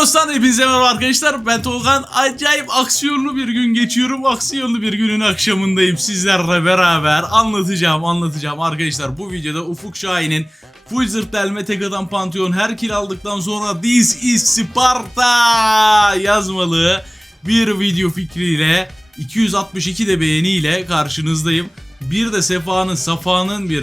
Euros'tan hepinize merhaba arkadaşlar. Ben Tolgan. Acayip aksiyonlu bir gün geçiyorum. Aksiyonlu bir günün akşamındayım. Sizlerle beraber anlatacağım, anlatacağım. Arkadaşlar bu videoda Ufuk Şahin'in Full zırt delme tek Pantheon her kill aldıktan sonra This is Sparta yazmalı bir video fikriyle 262 de beğeniyle karşınızdayım. Bir de Sefa'nın, Safa'nın bir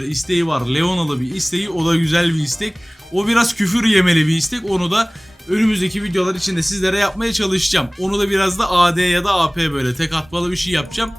isteği var. Leonalı bir isteği. O da güzel bir istek. O biraz küfür yemeli bir istek. Onu da önümüzdeki videolar içinde sizlere yapmaya çalışacağım. Onu da biraz da AD ya da AP böyle tek atmalı bir şey yapacağım.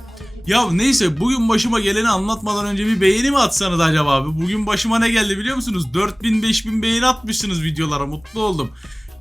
Ya neyse bugün başıma geleni anlatmadan önce bir beğeni mi atsanız acaba abi? Bugün başıma ne geldi biliyor musunuz? 4000-5000 beğeni atmışsınız videolara mutlu oldum.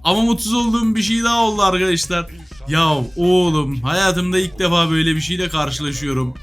Ama mutsuz olduğum bir şey daha oldu arkadaşlar. Ya oğlum hayatımda ilk defa böyle bir şeyle karşılaşıyorum.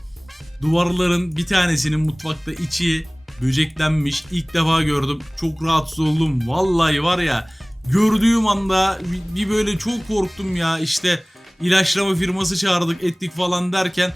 Duvarların bir tanesinin mutfakta içi böceklenmiş. İlk defa gördüm. Çok rahatsız oldum. Vallahi var ya gördüğüm anda bir, böyle çok korktum ya. İşte ilaçlama firması çağırdık ettik falan derken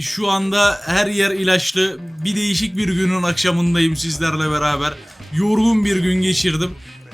şu anda her yer ilaçlı. Bir değişik bir günün akşamındayım sizlerle beraber. Yorgun bir gün geçirdim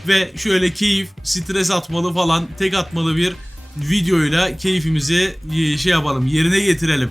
ve şöyle keyif, stres atmalı falan, tek atmalı bir videoyla keyfimizi e, şey yapalım, yerine getirelim.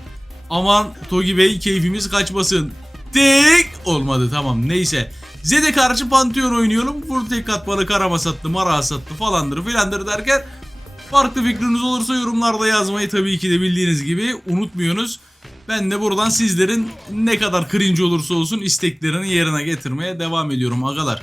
Aman Togi Bey keyfimiz kaçmasın. Tek olmadı tamam neyse. Zed'e karşı Pantheon oynuyorum. Full tek karama sattı, mara sattı falandır filandır derken Farklı fikriniz olursa yorumlarda yazmayı tabii ki de bildiğiniz gibi unutmuyorsunuz. Ben de buradan sizlerin ne kadar cringe olursa olsun isteklerini yerine getirmeye devam ediyorum agalar.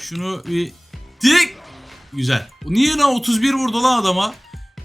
Şunu bir dik güzel. Niye lan 31 vurdu lan adama?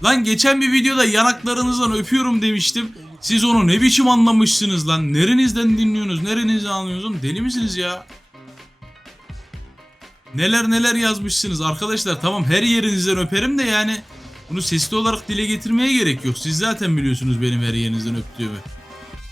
Lan geçen bir videoda yanaklarınızdan öpüyorum demiştim. Siz onu ne biçim anlamışsınız lan? Nerenizden dinliyorsunuz? Nerenizden anlıyorsunuz? Deli misiniz ya? Neler neler yazmışsınız arkadaşlar. Tamam her yerinizden öperim de yani bunu sesli olarak dile getirmeye gerek yok. Siz zaten biliyorsunuz benim her yerinizden öptüğümü.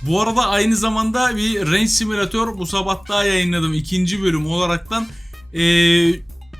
Bu arada aynı zamanda bir Range Simulator bu sabah daha yayınladım. ikinci bölüm olaraktan. Ee,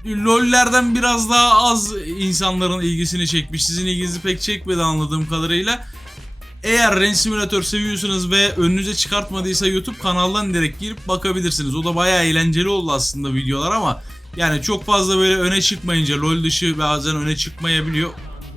LoL'lerden biraz daha az insanların ilgisini çekmiş. Sizin ilginizi pek çekmedi anladığım kadarıyla. Eğer Range Simulator seviyorsunuz ve önünüze çıkartmadıysa YouTube kanaldan direkt girip bakabilirsiniz. O da bayağı eğlenceli oldu aslında videolar ama yani çok fazla böyle öne çıkmayınca LoL dışı bazen öne çıkmayabiliyor.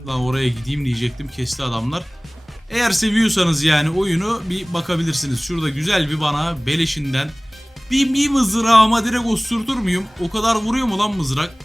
Lan oraya gideyim diyecektim kesti adamlar. Eğer seviyorsanız yani oyunu bir bakabilirsiniz. Şurada güzel bir bana beleşinden bir, bir mızrağıma direkt osurtur muyum? O kadar vuruyor mu lan mızrak?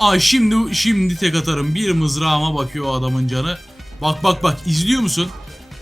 Aa şimdi şimdi tek atarım. Bir mızrağıma bakıyor adamın canı. Bak bak bak izliyor musun?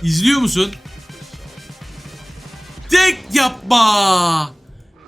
İzliyor musun? Tek yapma.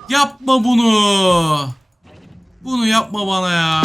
Yapma bunu. Bunu yapma bana ya.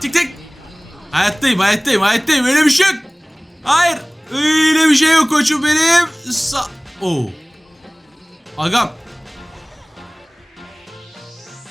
Tik tik. Hayattayım hayattayım hayattayım öyle bir şey yok. Hayır. Öyle bir şey yok koçum benim. Sa Oo. Agam.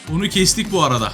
Bunu kestik bu arada.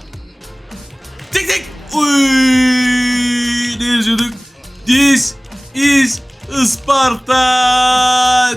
Tik tik. Uy, ne yazıyorduk? This is Isparta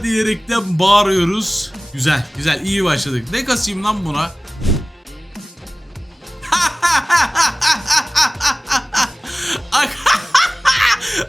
diyerekten bağırıyoruz. Güzel güzel iyi başladık. Ne kasayım lan buna?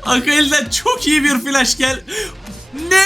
Akali'den çok iyi bir flash gel. Ne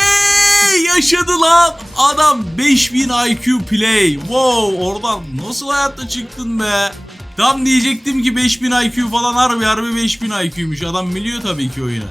yaşadı lan? Adam 5000 IQ play. Wow oradan nasıl hayatta çıktın be? Tam diyecektim ki 5000 IQ falan harbi harbi 5000 IQ'ymuş. Adam biliyor tabii ki oyunu.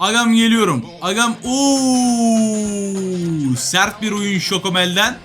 Agam geliyorum. Agam ooo sert bir oyun Şokomel'den.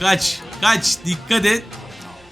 Kaç kaç dikkat et.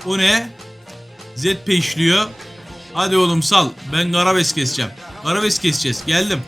O ne? Z peşliyor. Hadi oğlum sal. Ben Garabes keseceğim. Garabes keseceğiz. Geldim.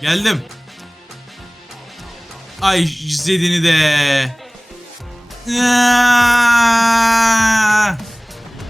Geldim. Ay Zed'ini de.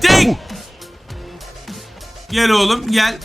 Tek. Gel oğlum gel.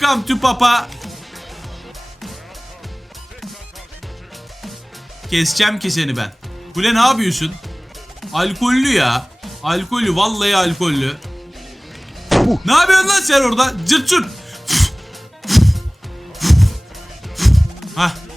Come to papa. Keseceğim ki seni ben. Kule ne yapıyorsun? Alkollü ya. Alkollü vallahi alkollü. Ne yapıyorsun lan sen orada? Cırt cırt.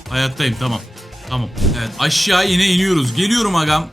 Hayattayım tamam. Tamam. Evet aşağı yine iniyoruz. Geliyorum agam.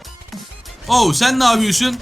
Oh sen ne yapıyorsun?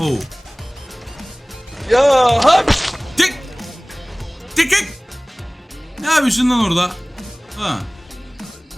Oh. Ya hap. Tik. Tik tik. Ne yapıyorsun lan orada? Ha.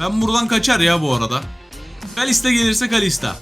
Ben buradan kaçar ya bu arada. Kalista gelirse Kalista.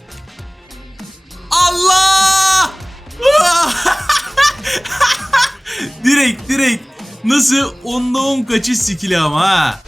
Nasıl? Onda 10 kaçış skill'i ama ha.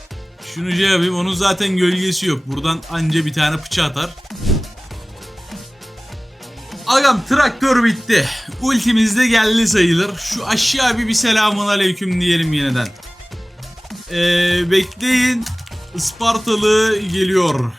Şunu şey yapayım. Onun zaten gölgesi yok. Buradan anca bir tane bıçağı atar. Agam traktör bitti. Ultimiz de geldi sayılır. Şu aşağı bir, bir selamun aleyküm diyelim yeniden. Ee, bekleyin. Ispartalı geliyor.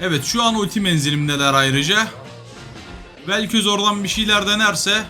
Evet şu an ulti menzilimdeler ayrıca. Belki oradan bir şeyler denerse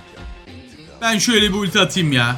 ben şöyle bir ulti atayım ya.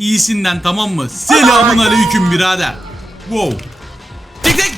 İyisinden tamam mı? Selamun aleyküm birader. Wow. Tek tek.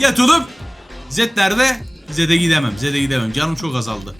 Yat oğlum. Zed nerede? Zed'e gidemem. Zed'e gidemem. Canım çok azaldı.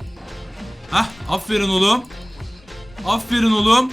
Hah aferin oğlum. Aferin oğlum.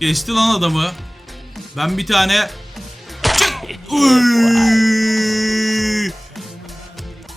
Geçti lan adamı. Ben bir tane... Çık!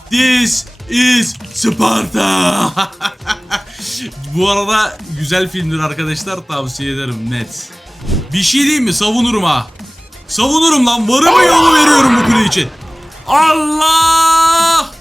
This is Sparta. Bu arada güzel filmdir arkadaşlar tavsiye ederim net. Bir şey diyeyim mi? Savunurum ha. Savunurum lan. Varımı yolu veriyorum bu kule için. Allah!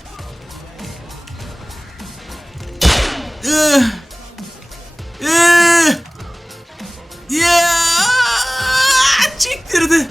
Eh. Eh. Yeah! Çektirdi.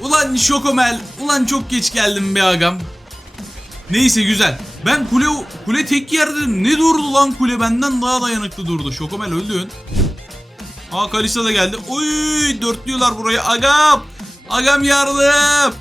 Ulan Şokomel. Ulan çok geç geldim be agam. Neyse güzel. Ben kule kule tek yerde ne durdu lan kule benden daha dayanıklı durdu. Şokomel öldün. Aa Kalista da geldi. Oy dörtlüyorlar burayı. Agam. Agam yardım.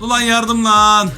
Ulan yardım lan.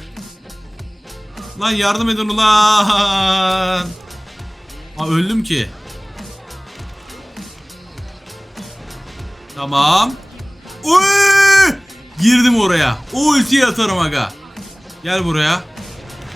Lan yardım edin ulan. Aa öldüm ki. Tamam. Oy! Girdim oraya. O ultiyi atarım aga. Gel buraya.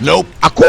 Nope. Aku.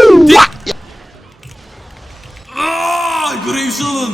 Aa, Graves alın.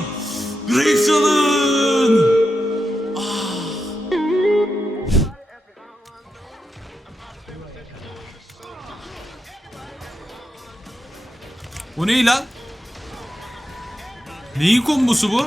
Graves alın. O ne lan? Neyin kombosu bu?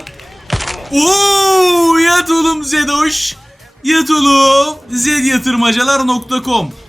Oo, yat oğlum Zedoş. Yat oğlum. Zedyatırmacalar.com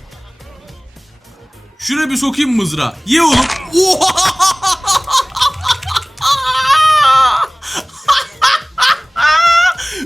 Şuraya bir sokayım mızrağı. Ye oğlum. Oha!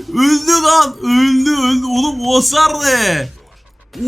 öldü lan. Öldü öldü. Oğlum o hasar ne?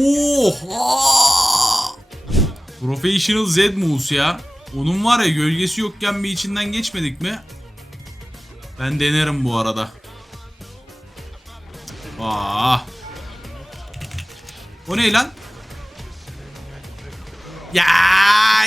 Oha! Professional Z Moose ya. Onun var ya gölgesi yokken bir içinden geçmedik mi? Ben denerim bu arada. Aa. O ne lan?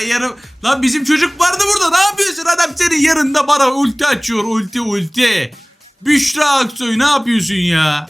Yarım. Lan bizim çocuk vardı burada. Ne yapıyorsun? Adam senin yarında bana ulti açıyor. Ulti ulti. Büşra Aksoy ne yapıyorsun ya?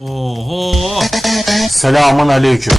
Oho. Selamun aleyküm.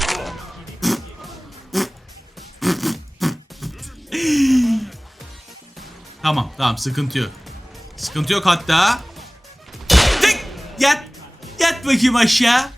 Tamam tamam sıkıntı yok. Sıkıntı yok hatta. Tık yat. Yat bakayım aşağı.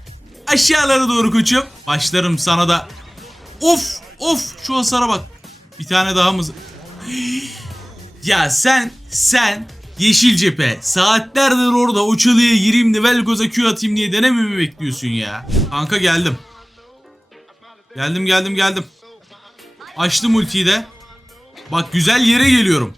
Aşağılara doğru koçum. Başlarım sana da. Of of şu hasara bak. Bir tane daha mı? Ya sen sen Yeşil cephe saatlerdir orada o çalıya gireyim de Velkoz'a Q atayım diye denememi bekliyorsun ya. Kanka geldim. Geldim geldim geldim. Açtım ultiyi de. Bak güzel yere geliyorum.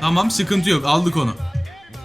Tamam sıkıntı yok aldık onu.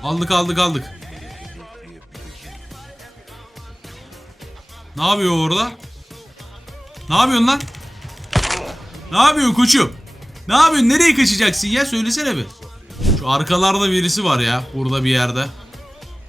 Aldık aldık aldık. Ne yapıyor orada? Ne yapıyorsun lan? Ne yapıyorsun koçum? Ne yapıyorsun? Nereye kaçacaksın ya? Söylesene bir. Şu arkalarda birisi var ya. Burada bir yerde.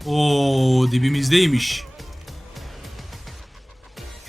Oo dibimizdeymiş.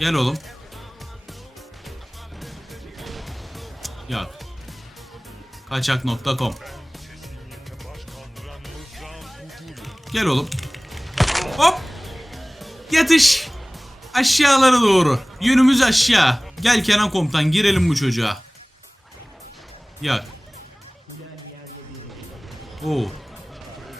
Gel oğlum. Yok. Kaçak.com Gel oğlum. Hop. Yatış. Aşağılara doğru. Yönümüz aşağı. Gel Kenan komutan girelim bu çocuğa. Yak. Oo.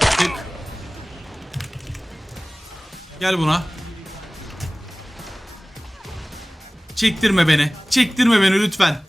Tık. Gel buna. Çektirme beni. Çektirme beni lütfen.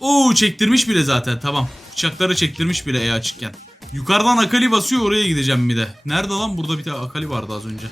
Oo çektirmiş bile zaten tamam. Bıçakları çektirmiş bile E açıkken. Yukarıdan Akali basıyor oraya gideceğim bir de. Nerede lan burada bir tane Akali vardı az önce.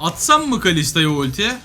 Atsam mı Kalista'ya ulti?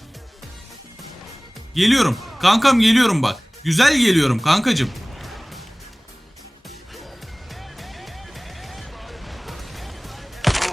Geliyorum. Kankam geliyorum bak. Güzel geliyorum kankacım.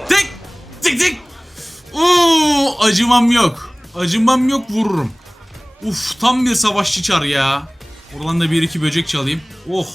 Tek! Tek tek! Oo, acımam yok. Acımam yok vururum. Uf tam bir savaşçı çar ya. Buradan da bir iki böcek çalayım. Oh.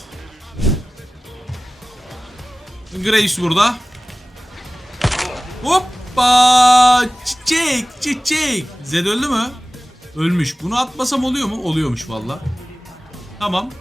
Graves burada. Hoppa! Çiçek, çiçek. Zed öldü mü? Ölmüş. Bunu atmasam oluyor mu? Oluyormuş valla. Tamam.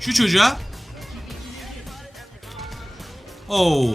Şu çocuğa. Oo.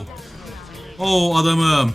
Oo adamım.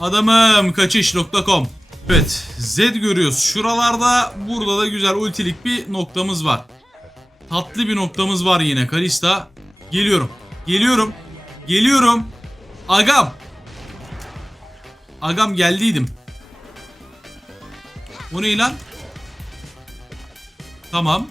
Adamım kaçış.com. Evet Z görüyoruz. Şuralarda burada da güzel ultilik bir noktamız var. Tatlı bir noktamız var yine Kalista. Geliyorum. Geliyorum. Geliyorum. Agam. Agam geldiydim. O ne lan? Tamam.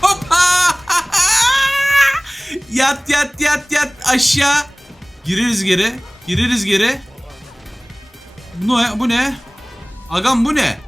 Hoppa! yat yat yat yat aşağı. Gireriz geri. Gireriz geri. Bu ne? Bu ne? Agam bu ne?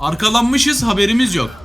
Arkalanmışız haberimiz yok.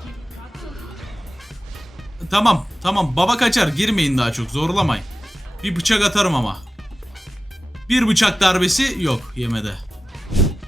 Tamam tamam baba kaçar girmeyin daha çok zorlamayın. Bir bıçak atarım ama. Bir bıçak darbesi yok yemede.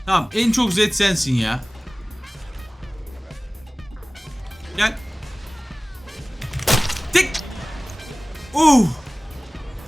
Tamam en çok Z sensin ya. Gel. Tek. Uh.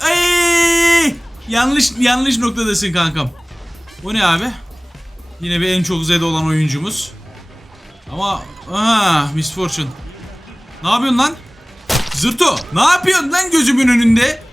Ay! Yanlış yanlış noktadasın kankam. Bu ne abi? Yine bir en çok Z olan oyuncumuz. Ama ah Miss Fortune. Ne yapıyorsun lan? Zırto ne yapıyorsun lan gözümün önünde?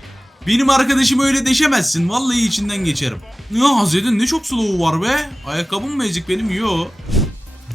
Benim arkadaşım öyle deşemezsin. Vallahi içinden geçerim. Ya Hazredin ne çok slow var be. Ayakkabım mı ezik benim? Yo.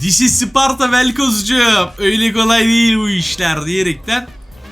İs Sparta Velkozcuğum. Öyle kolay değil bu işler diyerekten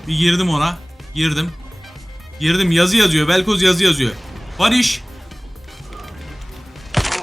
bir girdim ona. Girdim. Girdim yazı yazıyor. Velkoz yazı yazıyor. Barış.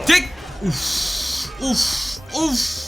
Tek. Uf. Uf. Uf.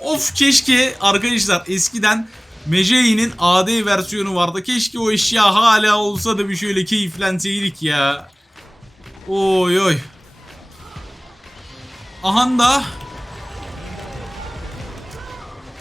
Of keşke arkadaşlar eskiden Mejei'nin AD versiyonu vardı. Keşke o eşya hala olsa da bir şöyle keyiflenseydik ya. Oy oy. Ahan da.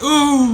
Oo.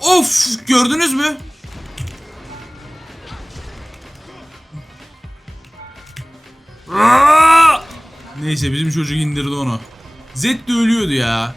Of gördünüz mü? Neyse bizim çocuk indirdi onu. Zed de ölüyordu ya.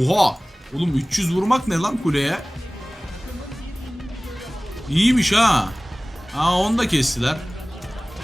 Oha. Oğlum 300 vurmak ne lan kuleye? İyiymiş ha. Aa onu da kestiler.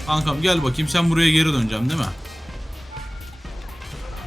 Kankam gel bakayım sen buraya geri döneceğim değil mi?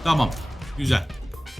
Tamam. Güzel.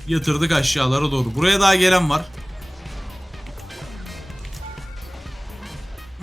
Yatırdık aşağılara doğru. Buraya daha gelen var.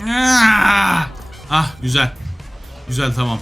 Ah, Ah güzel. Güzel tamam.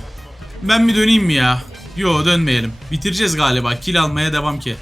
Ben bir döneyim mi ya? Yo dönmeyelim. Bitireceğiz galiba. Kill almaya devam ki.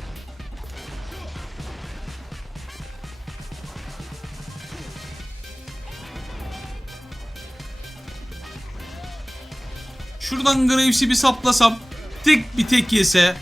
Şuradan Graves'i bir saplasam. Tek bir tek yese.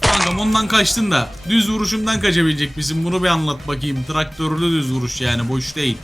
Kankam ondan kaçtın da. Düz vuruşumdan kaçabilecek misin? Bunu bir anlat bakayım. Traktörlü düz vuruş yani. Boş değil.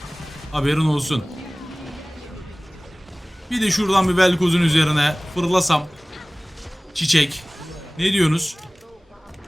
Haberin olsun. Bir de şuradan bir Velkoz'un üzerine fırlasam. Çiçek. Ne diyorsunuz?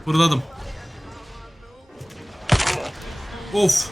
Fırladım. Of.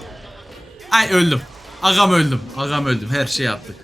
Ay öldüm. Agam öldüm. Agam öldüm. Her şey yaptık.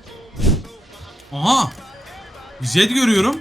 Aha. Zed görüyorum.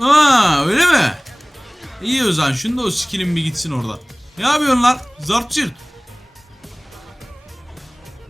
Aa öyle mi? İyi o zaman. Şunu da o skill'in bir gitsin orada. Ne yapıyorsun lan? Zart çırt.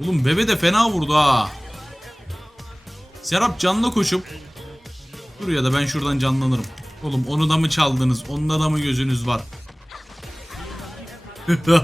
Oğlum bebe de fena vurdu ha. Serap canla koşup Dur ya da ben şuradan canlanırım. Oğlum onu da mı çaldınız? Onda da mı gözünüz var?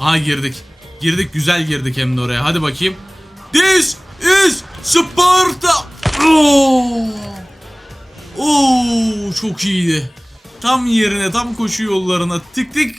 Aha girdik. Girdik güzel girdik hem de oraya. Hadi bakayım. This is Sparta. Oo. Oo çok iyiydi. Tam yerine tam koşu yollarına tık tık.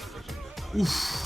Uf.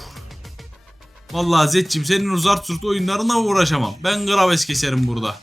Vallahi Zetçim senin uzart surt oyunlarına uğraşamam. Ben Graves keserim burada.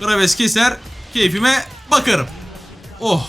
Graves keser, keyfime bakarım. Oh.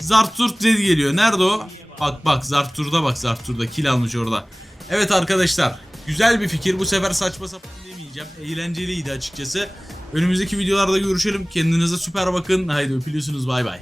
Zarturt Zed geliyor. Nerede o? Bak bak Zartur'da bak Zartur'da kill almış orada. Evet arkadaşlar. Güzel bir fikir. Bu sefer saçma sapan demeyeceğim. Eğlenceliydi açıkçası. Önümüzdeki videolarda görüşelim. Kendinize süper bakın. Haydi öpülüyorsunuz. Bay bay.